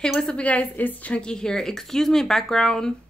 Hey, what's up you guys? It's Chunky here. Excuse my background.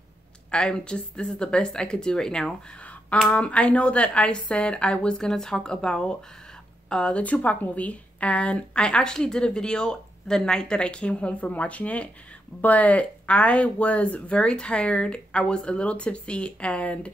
I'm just, this is the best I could do right now. Um, I know that I said I was going to talk about uh, the Tupac movie. And I actually did a video the night that I came home from watching it. But I was very tired. I was a little tipsy and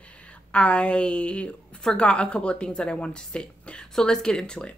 I forgot a couple of things that I wanted to say. So let's get into it.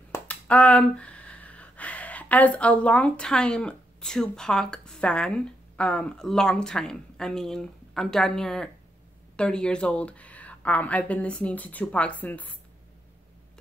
Um, as a long time Tupac fan, um, long time. I mean, I'm down near 30 years old. Um, I've been listening to Tupac since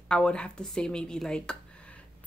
I would have to say maybe like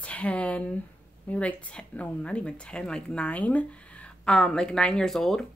10, maybe like 10, no, not even 10, like 9, um, like 9 years old.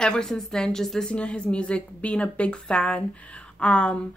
Ever since then, just listening to his music, being a big fan, um,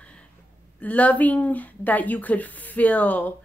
loving that you could feel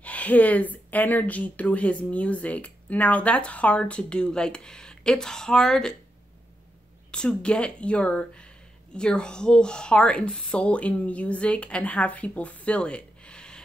his energy through his music now that's hard to do. Like it's hard to get your your whole heart and soul in music and have people feel it.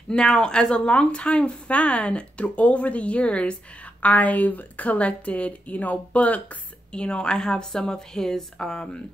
Now, as a longtime fan through over the years, I've collected, you know, books, you know, I have some of his um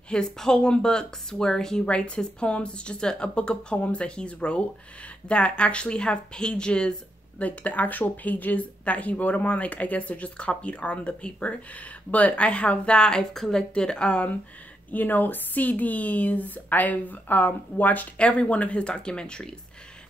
his poem books where he writes his poems. It's just a, a book of poems that he's wrote that actually have pages like the actual pages that he wrote them on like i guess they're just copied on the paper. But i have that. I've collected um you know cds i've um watched every one of his documentaries.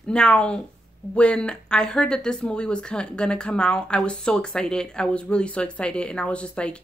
Now when i heard that this movie was gonna come out i was so excited. I was really so excited. And i was just like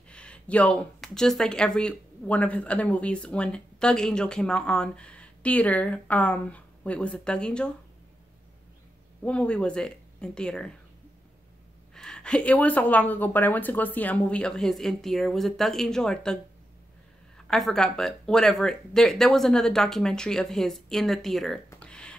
yo just like every one of his other movies when thug angel came out on theater um wait was it thug angel? What movie was it in theater. It was so long ago, but I went to go see a movie of his in theater. Was it Thug Angel or Thug? I forgot, but whatever. There, there was another documentary of his in the theater.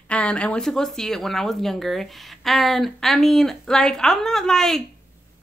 And I went to go see it when I was younger. And I mean, like, I'm not like,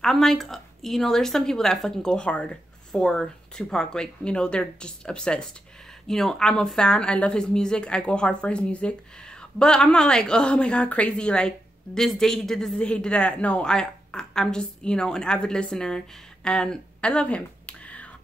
I'm like, you know, there's some people that fucking go hard for Tupac. Like, you know, they're just obsessed. You know, I'm a fan. I love his music. I go hard for his music. But I'm not like, oh my God, crazy. Like, this day he did this, day he did that. No, I, I I'm just you know an avid listener, and I love him.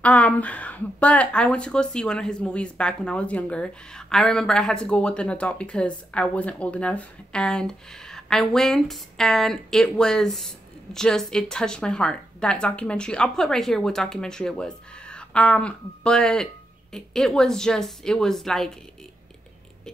Um, but I went to go see one of his movies back when I was younger. I remember I had to go with an adult because I wasn't old enough. And I went and it was just, it touched my heart. That documentary, I'll put right here what documentary it was. Um, but it was just, it was like,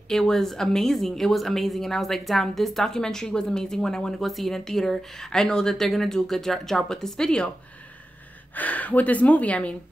it was amazing. It was amazing. And I was like, damn, this documentary was amazing when I want to go see it in theater. I know that they're going to do a good jo job with this video. With this movie, I mean.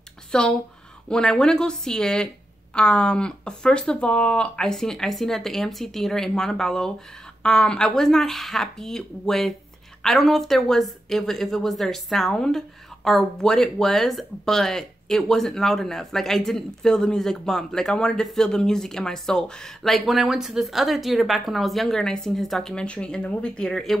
So when I went to go see it, um, first of all, I seen I seen it at the AMC Theater in Montebello. Um, I was not happy with, I don't know if there was, if, if it was their sound or what it was, but it wasn't loud enough. Like I didn't feel the music bump. Like I wanted to feel the music in my soul. Like when I went to this other theater back when I was younger and I seen his documentary in the movie theater, it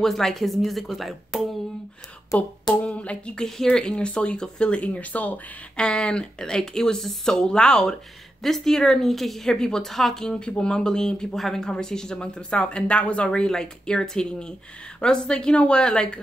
was like his music was like boom, boom, boom. Like you could hear it in your soul, you could feel it in your soul. And like it was just so loud. This theater, I mean, you could hear people talking, people mumbling, people having conversations amongst themselves, and that was already like irritating me. But I was just like, you know what, like,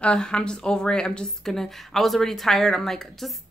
uh, I'm just over it. I'm just gonna. I was already tired. I'm like, just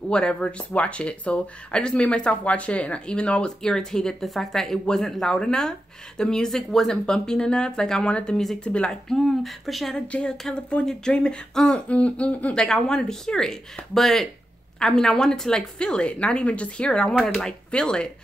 whatever just watch it so i just made myself watch it and even though i was irritated the fact that it wasn't loud enough the music wasn't bumping enough like i wanted the music to be like mm, fresh out of jail california dreaming uh, mm, mm, mm. like i wanted to hear it but i mean i wanted to like feel it not even just hear it i wanted to like feel it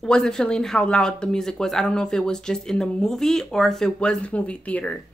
wasn't feeling how loud the music was i don't know if it was just in the movie or if it was movie theater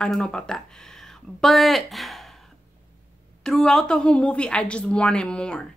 i don't know about that but throughout the whole movie, I just wanted more.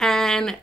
And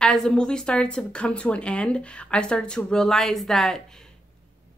as the movie started to come to an end, I started to realize that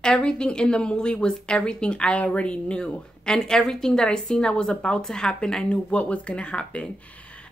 everything in the movie was everything I already knew. And everything that I seen that was about to happen, I knew what was going to happen.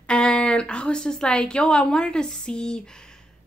And I was just like, yo, I wanted to see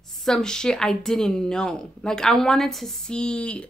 some shit I didn't know. Like, I wanted to see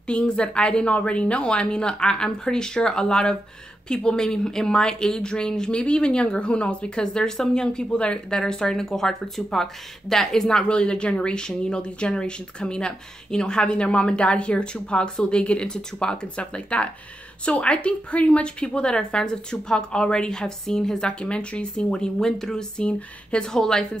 things that I didn't already know. I mean, I, I'm pretty sure a lot of people maybe in my age range, maybe even younger, who knows? Because there's some young people that are, that are starting to go hard for Tupac that is not really the generation, you know, these generations coming up, you know, having their mom and dad hear Tupac so they get into Tupac and stuff like that. So I think pretty much people that are fans of Tupac already have seen his documentaries, seen what he went through, seen his whole life and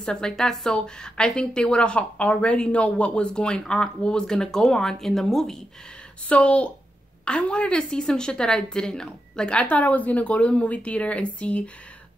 stuff like that. So I think they would have already know what was going on, what was going to go on in the movie. So I wanted to see some shit that I didn't know. Like I thought I was to go to the movie theater and see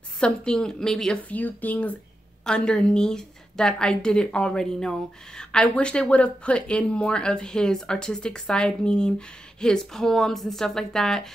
something, maybe a few things underneath that I didn't already know. I wish they would have put in more of his artistic side, meaning his poems and stuff like that.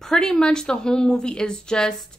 Pretty much the whole movie is just.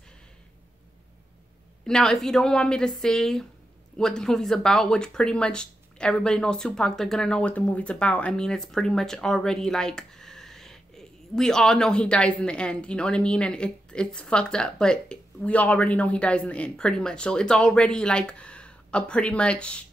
Now, if you don't want me to say what the movie's about, which pretty much everybody knows Tupac, they're gonna know what the movie's about. I mean, it's pretty much already like we all know he dies in the end, you know what I mean? And it it's fucked up, but we already know he dies in the end, pretty much. So it's already like a pretty much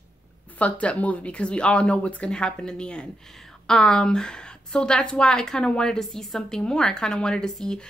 fucked up movie because we all know what's gonna happen in the end. Um, so that's why I kind of wanted to see something more. I kind of wanted to see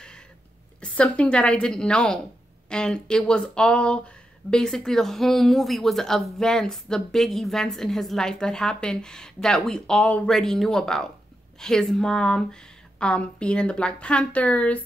something that I didn't know, and it was all basically the whole movie was events, the big events in his life that happened that we already knew about. His mom um, being in the Black Panthers,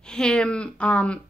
him um,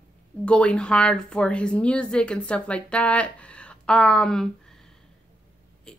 going hard for his music and stuff like that. Um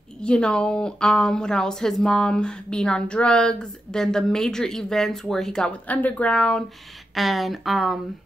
you know um what else? His mom being on drugs. Then the major events where he got with underground and um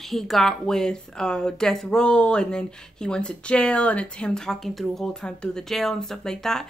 he got with uh death row and then he went to jail and it's him talking through whole time through the jail and stuff like that.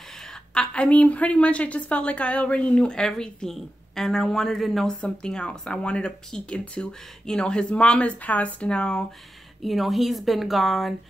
I, I mean pretty much i just felt like i already knew everything and i wanted to know something else i wanted to peek into you know his mom is passed now you know he's been gone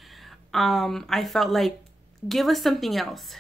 um, I felt like give us something else.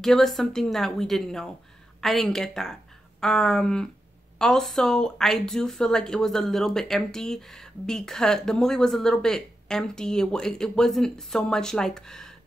Give us something that we didn't know. I didn't get that. Um, also, I do feel like it was a little bit empty because the movie was a little bit empty. It, it wasn't so much like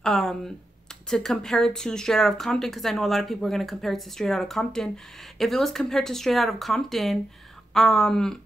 um, to compare it to Straight Out of Compton because I know a lot of people are going to compare it to Straight Out of Compton. If it was compared to Straight Out of Compton, um,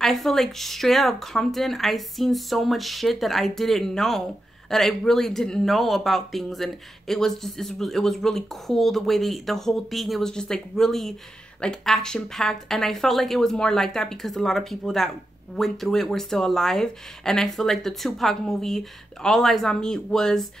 I feel like Straight Out of Compton, I seen so much shit that I didn't know that I really didn't know about things. And it was just it was really cool the way they the whole thing it was just like really like action packed and I felt like it was more like that because a lot of people that went through it were still alive. And I feel like the Tupac movie All Eyes on Me was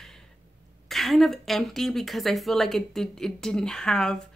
kind of empty because I feel like it did it didn't have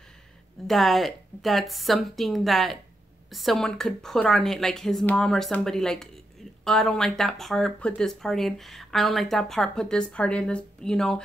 that that's something that someone could put on it like his mom or somebody like oh, I don't like that part, put this part in. I don't like that part, put this part in. This, you know,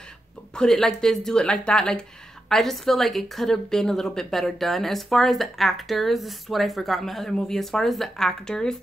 put it like this, do it like that. Like, I just feel like it could have been a little bit better done. As far as the actors, this is what I forgot in my other movie. As far as the actors,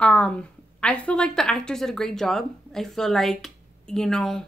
um, I feel like the actors did a great job. I feel like, you know,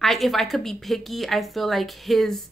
I if I could be picky, I feel like his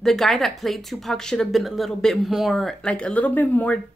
the guy that played Tupac should have been a little bit more like a little bit more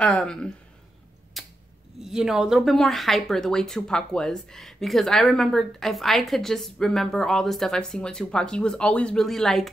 um you know, a little bit more hyper the way Tupac was. Because I remember, if I could just remember all the stuff I've seen with Tupac, he was always really like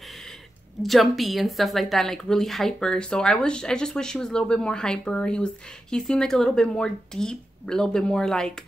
jumpy and stuff like that, like really hyper. So I was, I just wish he was a little bit more hyper. He was, he seemed like a little bit more deep, a little bit more like,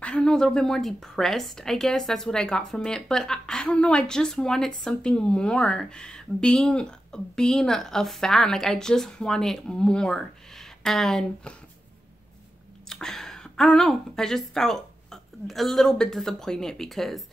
I don't know, a little bit more depressed, I guess. That's what I got from it. But I, I don't know, I just wanted something more. Being, being a, a fan, like I just wanted more and I don't know. I just felt a little bit disappointed because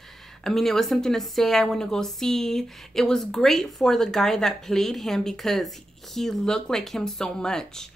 I mean, it was something to say I want to go see. It was great for the guy that played him because he looked like him so much.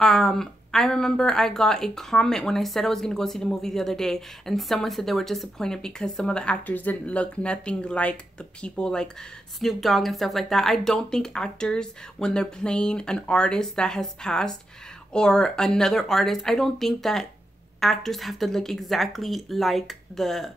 Um, I remember I got a comment when I said I was going to go see the movie the other day and someone said they were disappointed because some of the actors didn't look nothing like the people like Snoop Dogg and stuff like that. I don't think actors when they're playing an artist that has passed or another artist, I don't think that actors have to look exactly like the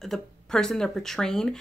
the person they're portraying.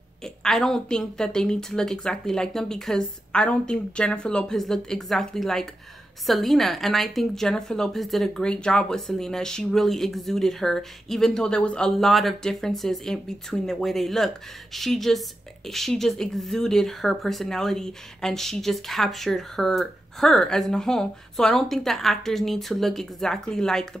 I don't think that they need to look exactly like them because I don't think Jennifer Lopez looked exactly like Selena and I think Jennifer Lopez did a great job with Selena. She really exuded her even though there was a lot of differences in between the way they look. She just she just exuded her personality and she just captured her her as a whole. So I don't think that actors need to look exactly like the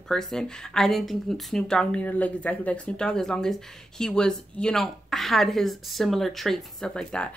person. I didn't think Snoop Dogg needed to look exactly like Snoop Dogg as long as he was, you know, had his similar traits and stuff like that.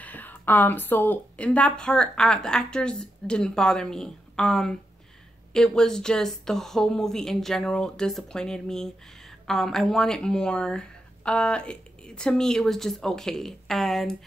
Um, so in that part, uh, the actors didn't bother me. Um, it was just the whole movie in general disappointed me. Um, I wanted more. Uh, to me, it was just okay. And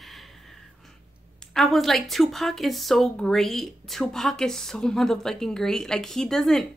I was like, Tupac is so great. Tupac is so motherfucking great. Like, he doesn't.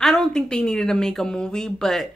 I don't think they needed to make a movie, but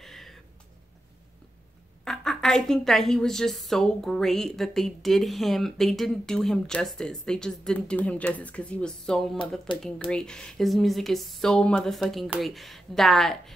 I, I think that he was just so great that they did him they didn't do him justice. They just didn't do him justice because he was so motherfucking great. His music is so motherfucking great that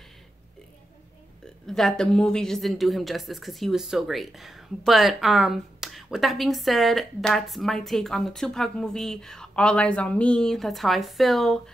that the movie just didn't do him justice because he was so great. But um with that being said that's my take on the tupac movie. All eyes on me. That's how i feel.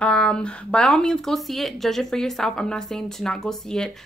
Um by all means go see it. Judge it for yourself. I'm not saying to not go see it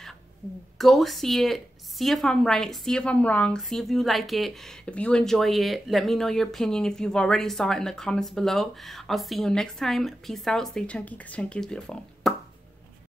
go see it see if i'm right see if i'm wrong see if you like it. If you enjoy it let me know your opinion if you've already saw it in the comments below. I'll see you next time. Peace out. Stay chunky because chunky is beautiful